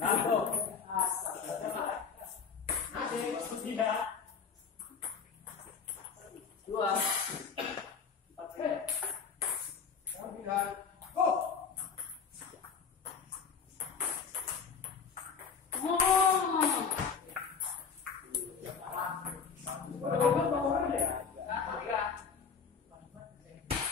Not Now,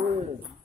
good.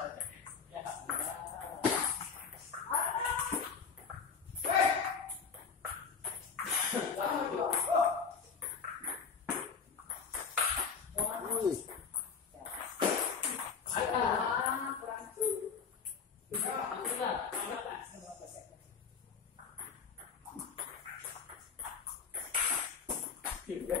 Yeah.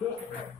Look.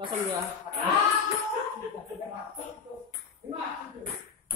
Kosong dua.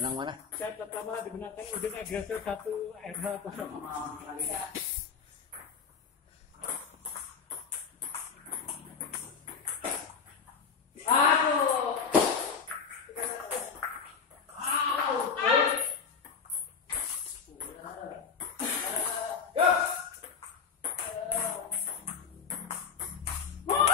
Menang mana? Set pertama digunakan Udin Agresor 1 RH 0.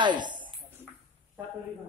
Guys. Satu lima.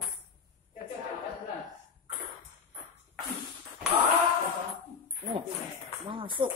Oh. Masuk.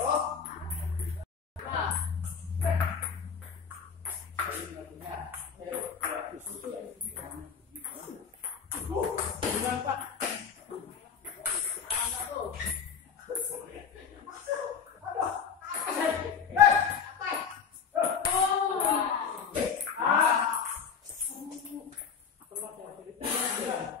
Set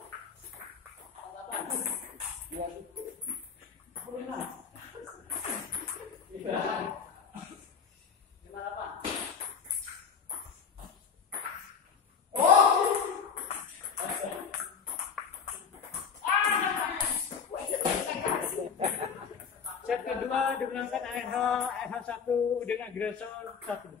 dimenangkan ARH ARH 1 dengan agresor 1.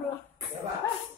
Satu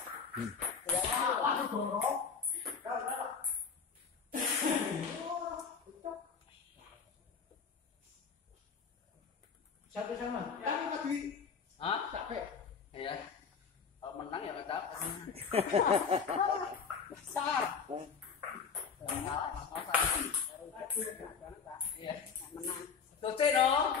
Tuce dong.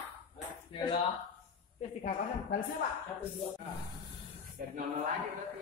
Ya lah. Terus tiga kosong. Balasnya Pak. Satu dua. Jadi nol lagi berarti.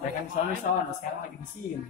Ya kan sekarang lagi di sini.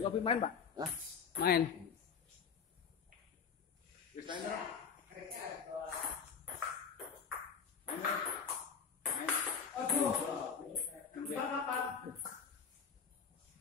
Kopi main, Pak? Hah? Main.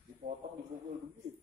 Dipotong, dipukul begitu.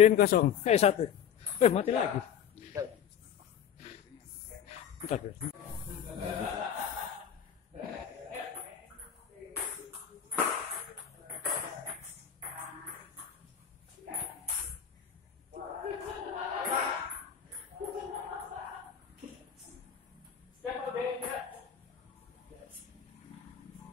gedein kosong. Eh satu. Eh mati lagi. Bentar,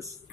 purpose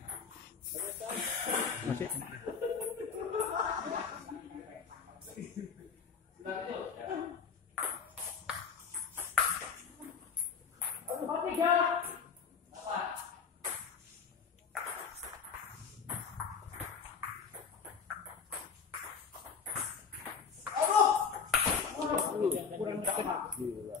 Gila.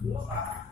Belum, Pak.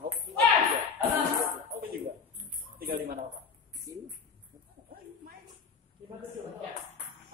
Oh, juga. Juga. Tinggal di mana, Pak? Sini. Gimana sih, Pak?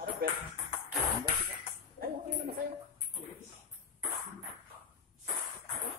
Ada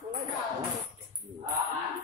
Mulai. Ah.